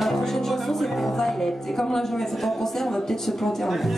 La prochaine chanson, c'est pour Violet. Et comme on l'a jamais fait en concert, on va peut-être se planter en plus.